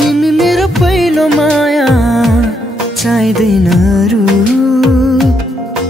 तिमी मेरो पहिलो माया चाहिँदैन अरू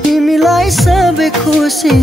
तिमीलाई सबै खुसी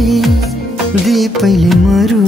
दि पहिले मरु।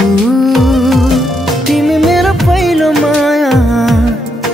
तिमी मेरो पहिलो माया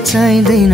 चाहिँदैन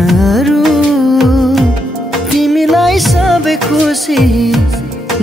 तिमीलाई सबै खुसी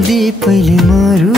दि पहिले मरु।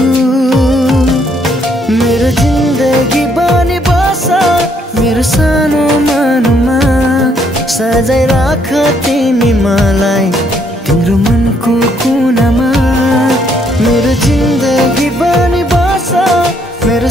मेरो जिन्दगी बानी बसा मेरो सानो मनमा सजाइ राख तिमी मलाई। तिम्रो मनको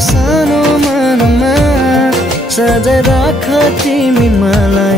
सानो मनमा सजाइ राख तिमी मलाई।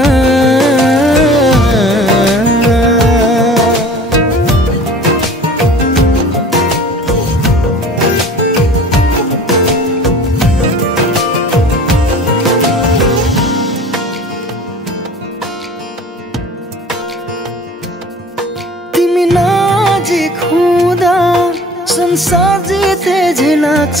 संसार जिते झै लाग्छ।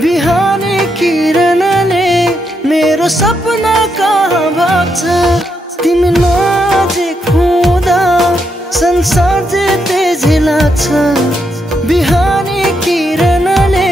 बिहानी किरणले मेरो सपना कहाँ भाग्छ? तिमी नजिक हुँदा संसार जिते झै लाग्छ। बिहानी किरणले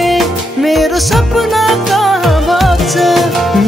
मेरो सपना कहाँ भाग्छ?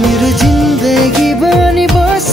मेरो जिन्दगी बनी बस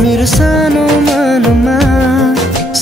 मेरो सानो मनमा।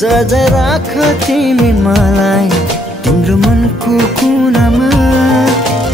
सजाइ राख तिमी मलाई। तिम्रो मनको कुनामा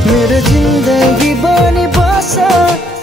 मेरो जिन्दगी बनी बस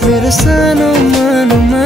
मेरो सानो मनमा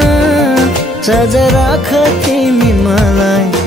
सजाइ राख तिमी मलाई।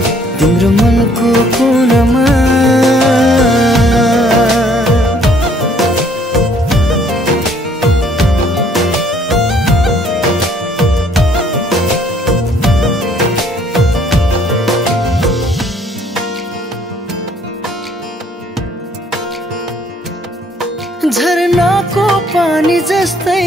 पानी जस्तै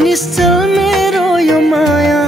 निश्चल मेरो यो माया।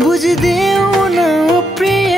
बुझिदेऊ न प्रिय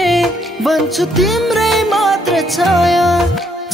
बन्छु तिम्रै मात्र छाया।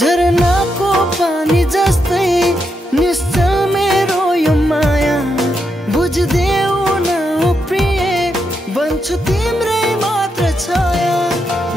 झरनाको पानी जस्तै निश्चल मेरो यो माया। बुझिदेऊ न प्रिय बन्छु तिम्रै मात्र छाया।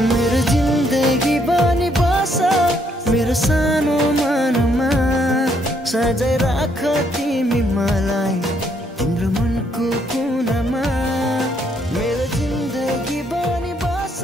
मेरो जिन्दगी बनी बस मेरो सानो मनमा सजाइ राख तिमी मलाई तिम्रो मनको कुनामा मेरो जिन्दगी बनी बस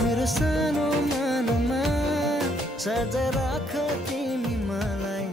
मेरो सानो मनमा सजाइ राख तिमी मलाई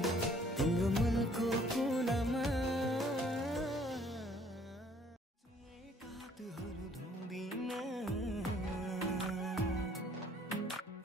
तिम्रो मनको कुनामा।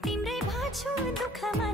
तिम्रै भाछु दुःखमा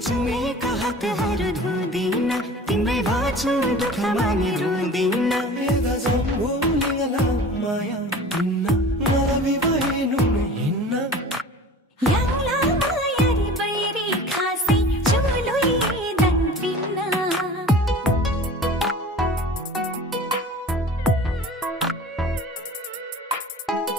तिमीले चुमेका हातहरू धुँदिन तिम्रै भाछु दुःखमा नि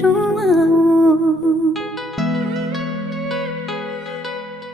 रुवाओ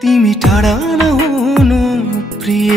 तिमी टाढा नहुनु प्रिय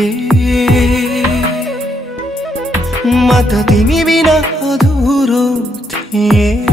म त तिमी बिना अधुरो थिए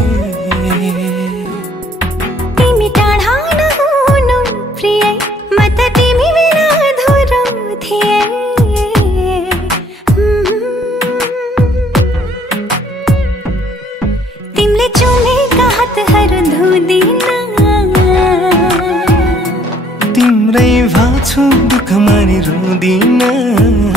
आँखामारी रुदिन।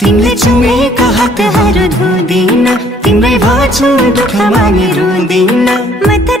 तिमीले चुमेका हातहरू धुदिन तिम्रै भाछु दुःखमानी रुदिन। म त